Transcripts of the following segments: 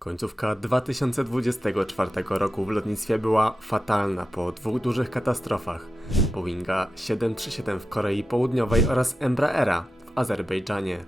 Końcówka 2024 roku w lotnictwie była fatalna po dwóch dużych katastrofach Boeinga 737 w Korei Południowej oraz Embraera w Azerbejdżanie.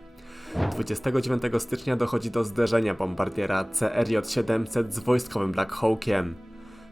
29 stycznia dochodzi do zderzenia bombardiera CRJ-700 z wojskowym Black Hawkiem.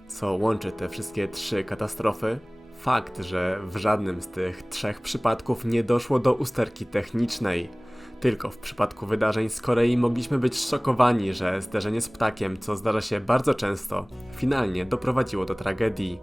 Co łączy te wszystkie trzy katastrofy? Fakt, że w żadnym z tych trzech przypadków nie doszło do usterki technicznej. Tylko w przypadku wydarzeń z Korei mogliśmy być szokowani, że zderzenie z ptakiem, co zdarza się bardzo często, finalnie doprowadziło do tragedii.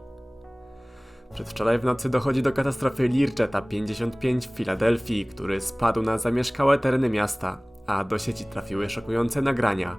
Przedwczoraj w nocy dochodzi do katastrofy Learjeta 55 w Filadelfii, który spadł na zamieszkałe tereny miasta, a do sieci trafiły szokujące nagrania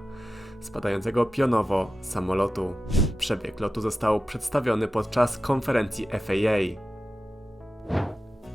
spadającego pionowo samolotu. Przebieg lotu został przedstawiony podczas konferencji FAA.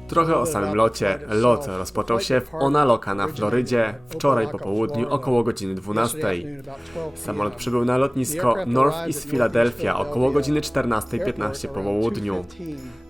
Trochę o samym locie. Lot rozpoczął się w Onaloka na Florydzie wczoraj po południu około godziny 12. Samolot przybył na lotnisko Northeast Philadelphia około godziny 14.15 po południu.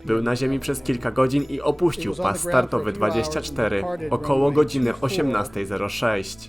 Był na ziemi przez kilka godzin i opuścił pas startowy 24 około godziny 18.06.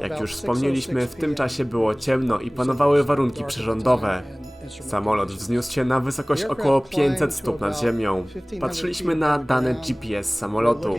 Jak już wspomnieliśmy, w tym czasie było ciemno i panowały warunki przyrządowe. Samolot wzniósł się na wysokość około 500 stóp nad ziemią. Patrzyliśmy na dane GPS samolotu.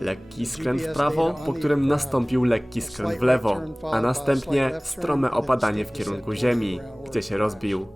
Lekki skręt w prawo, po którym nastąpił lekki skręt w lewo, a następnie strome opadanie w kierunku ziemi, gdzie się rozbił.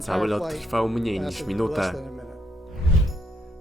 Cały lot trwał mniej niż minutę.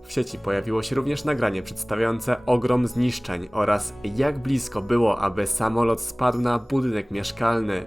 W sieci pojawiło się również nagranie przedstawiające ogrom zniszczeń oraz jak blisko było, aby samolot spadł na budynek mieszkalny.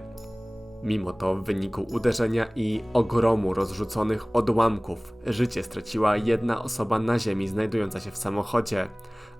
Mimo to w wyniku uderzenia i ogromu rozrzuconych odłamków życie straciła jedna osoba na ziemi znajdująca się w samochodzie,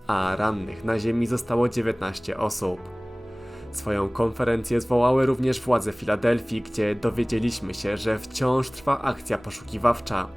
a rannych na ziemi zostało 19 osób. Swoją konferencję zwołały również władze Filadelfii, gdzie dowiedzieliśmy się, że wciąż trwa akcja poszukiwawcza,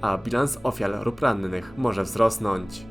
a bilans ofiar lub rannych może wzrosnąć.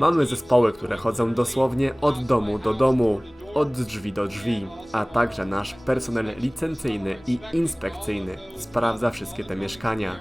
Mamy zespoły, które chodzą dosłownie od domu do domu, od drzwi do drzwi, a także nasz personel licencyjny i inspekcyjny sprawdza wszystkie te mieszkania.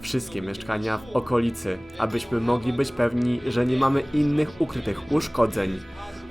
Wszystkie mieszkania w okolicy, abyśmy mogli być pewni, że nie mamy innych ukrytych uszkodzeń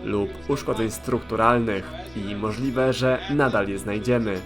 lub uszkodzeń strukturalnych i możliwe, że nadal je znajdziemy.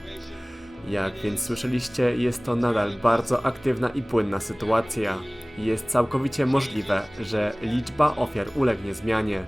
Jak więc słyszeliście, jest to nadal bardzo aktywna i płynna sytuacja. Jest całkowicie możliwe, że liczba ofiar ulegnie zmianie.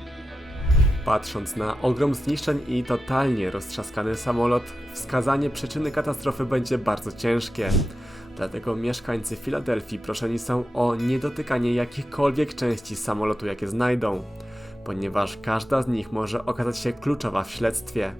Patrząc na ogrom zniszczeń i totalnie roztrzaskany samolot, wskazanie przyczyny katastrofy będzie bardzo ciężkie. Dlatego mieszkańcy Filadelfii proszeni są o niedotykanie jakichkolwiek części samolotu, jakie znajdą, ponieważ każda z nich może okazać się kluczowa w śledztwie.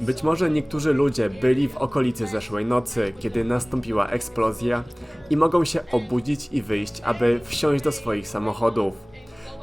Być może niektórzy ludzie byli w okolicy zeszłej nocy, kiedy nastąpiła eksplozja i mogą się obudzić i wyjść, aby wsiąść do swoich samochodów.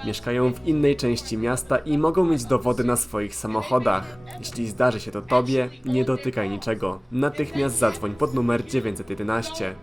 Mieszkają w innej części miasta i mogą mieć dowody na swoich samochodach. Jeśli zdarzy się to tobie, nie dotykaj niczego. Natychmiast zadzwoń pod numer 911.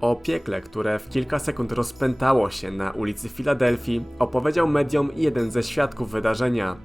O piekle, które w kilka sekund rozpętało się na ulicy Filadelfii, opowiedział mediom jeden ze świadków wydarzenia,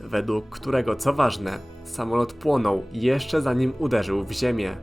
według którego, co ważne, samolot płonął jeszcze zanim uderzył w ziemię.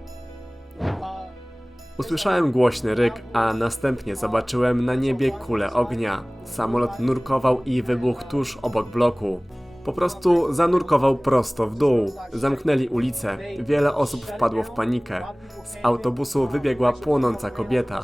Usłyszałem głośny ryk, a następnie zobaczyłem na niebie kulę ognia. Samolot nurkował i wybuchł tuż obok bloku. Po prostu zanurkował prosto w dół. Zamknęli ulicę. Wiele osób wpadło w panikę. Z autobusu wybiegła płonąca kobieta.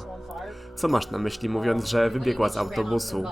Co masz na myśli mówiąc, że wybiegła z autobusu?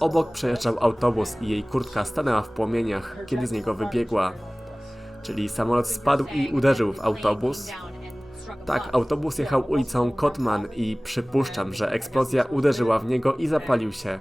Obok przejeżdżał autobus i jej kurtka stanęła w płomieniach, kiedy z niego wybiegła. Czyli samolot spadł i uderzył w autobus? Tak, autobus jechał ulicą Kotman i przypuszczam, że eksplozja uderzyła w niego i zapalił się.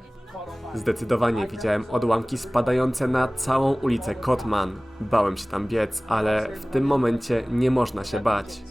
Zdecydowanie widziałem odłamki spadające na całą ulicę Kotman. Bałem się tam biec, ale w tym momencie nie można się bać.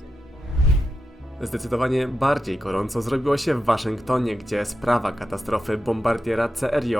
Zdecydowanie bardziej gorąco zrobiło się w Waszyngtonie, gdzie sprawa katastrofy bombardiera CRJ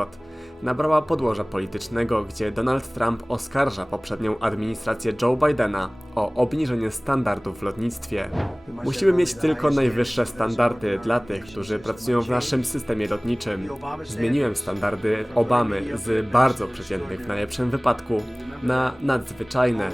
nabrała podłoża politycznego, gdzie Donald Trump oskarża poprzednią administrację Joe Bidena o obniżenie standardów w lotnictwie. Musimy mieć tylko najwyższe standardy dla tych, którzy pracują w naszym systemie lotniczym. Zmieniłem standardy Obamy z bardzo przeciętnych w najlepszym wypadku na nadzwyczajne.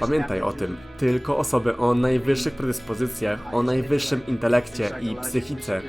Pamiętaj o tym, tylko osoby o najwyższych predyspozycjach, o najwyższym intelekcie i psychice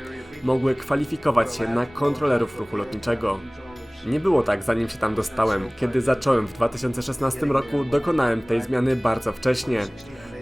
mogły kwalifikować się na kontrolerów ruchu lotniczego. Nie było tak zanim się tam dostałem. Kiedy zacząłem w 2016 roku, dokonałem tej zmiany bardzo wcześnie,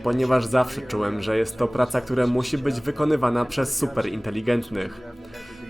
ponieważ zawsze czułem, że jest to praca, która musi być wykonywana przez superinteligentnych.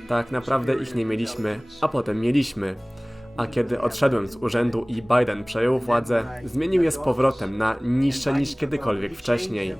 Tak naprawdę ich nie mieliśmy, a potem mieliśmy. A kiedy odszedłem z urzędu i Biden przejął władzę, zmienił je z powrotem na niższe niż kiedykolwiek wcześniej.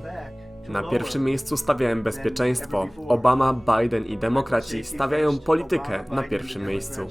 Na pierwszym miejscu stawiałem bezpieczeństwo. Obama, Biden i demokraci stawiają politykę na pierwszym miejscu.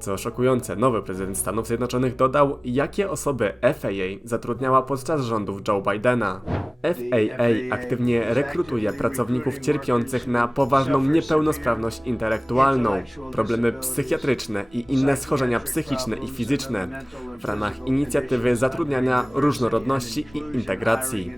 Co szokujące, nowy prezydent Stanów Zjednoczonych dodał, jakie osoby FAA zatrudniała podczas rządów Joe Bidena. FAA aktywnie rekrutuje pracowników cierpiących na poważną niepełnosprawność intelektualną, problemy psychiatryczne i inne schorzenia psychiczne i fizyczne w ramach inicjatywy zatrudniania różnorodności i integracji,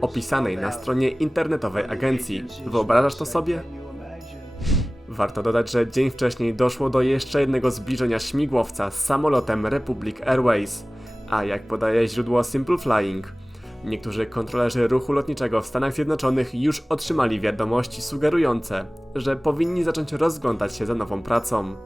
opisanej na stronie internetowej agencji. Wyobrażasz to sobie? Warto dodać, że dzień wcześniej doszło do jeszcze jednego zbliżenia śmigłowca z samolotem Republic Airways, a jak podaje źródło Simple Flying, niektórzy kontrolerzy ruchu lotniczego w Stanach Zjednoczonych już otrzymali wiadomości sugerujące, że powinni zacząć rozglądać się za nową pracą.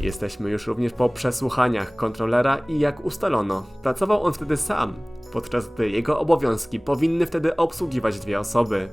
Jesteśmy już również po przesłuchaniach kontrolera i jak ustalono, pracował on wtedy sam, podczas gdy jego obowiązki powinny wtedy obsługiwać dwie osoby.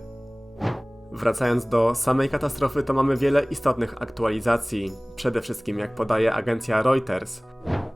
Wracając do samej katastrofy, to mamy wiele istotnych aktualizacji. Przede wszystkim, jak podaje agencja Reuters,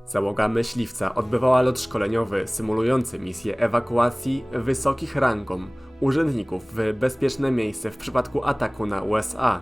załoga myśliwca odbywała lot szkoleniowy symulujący misję ewakuacji wysokich rangą urzędników w bezpieczne miejsce w przypadku ataku na USA.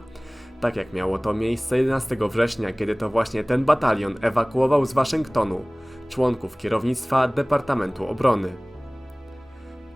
Tak jak miało to miejsce 11 września, kiedy to właśnie ten batalion ewakuował z Waszyngtonu członków kierownictwa Departamentu Obrony.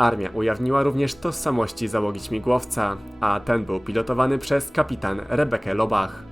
Armia ujawniła również tożsamości załogi śmigłowca, a ten był pilotowany przez kapitan Rebekę Lobach.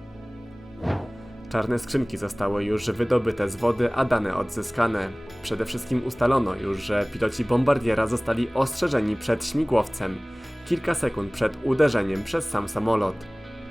Czarne skrzynki zostały już wydobyte z wody, a dane odzyskane. Przede wszystkim ustalono już, że piloci bombardiera zostali ostrzeżeni przed śmigłowcem kilka sekund przed uderzeniem przez sam samolot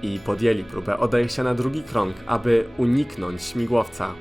i podjęli próbę odejścia na drugi krąg, aby uniknąć śmigłowca.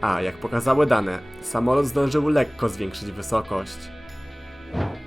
A jak pokazały dane, samolot zdążył lekko zwiększyć wysokość.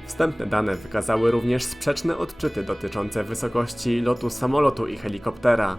Wstępne dane wykazały również sprzeczne odczyty dotyczące wysokości lotu samolotu i helikoptera.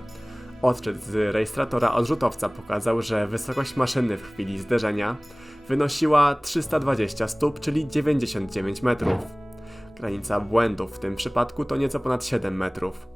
Odczyt z rejestratora odrzutowca pokazał, że wysokość maszyny w chwili zderzenia wynosiła 320 stóp, czyli 99 metrów. Granica błędu w tym przypadku to nieco ponad 7 metrów.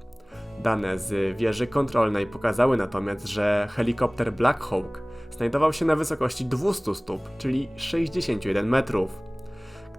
Dane z wieży kontrolnej pokazały natomiast, że helikopter Black Hawk znajdował się na wysokości 200 stóp, czyli 61 metrów.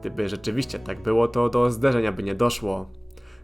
Gdyby rzeczywiście tak było, to do zderzenia by nie doszło.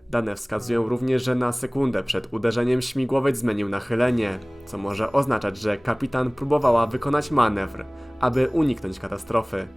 Dane wskazują również, że na sekundę przed uderzeniem śmigłowiec zmienił nachylenie, co może oznaczać, że kapitan próbowała wykonać manewr, aby uniknąć katastrofy.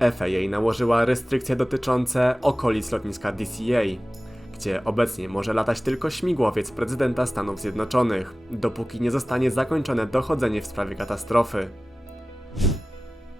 FAA nałożyła restrykcje dotyczące okolic lotniska DCA, gdzie obecnie może latać tylko śmigłowiec prezydenta Stanów Zjednoczonych, dopóki nie zostanie zakończone dochodzenie w sprawie katastrofy.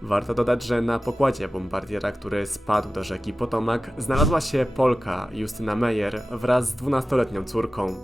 Warto dodać, że na pokładzie bombardiera, który spadł do rzeki Potomac, znalazła się Polka Justyna Meyer wraz z 12-letnią córką.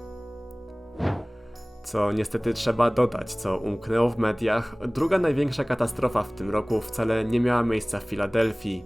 Co niestety trzeba dodać, co umknęło w mediach, druga największa katastrofa w tym roku wcale nie miała miejsca w Filadelfii.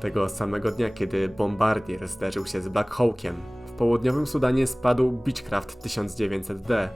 Tego samego dnia, kiedy bombardier zderzył się z Black Hawkiem, w południowym Sudanie spadł Beechcraft 1900D,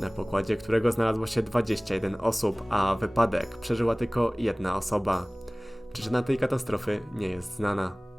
na pokładzie którego znalazło się 21 osób, a wypadek przeżyła tylko jedna osoba. Przyczyna tej katastrofy nie jest znana.